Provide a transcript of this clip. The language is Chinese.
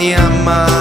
尼玛。